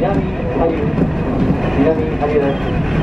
南ハリ南ハリです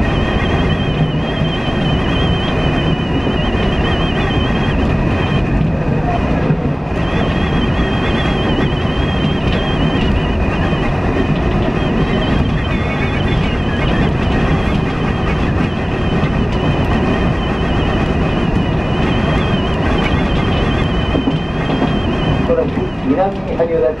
南に羽生です。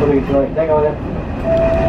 この道の左側です。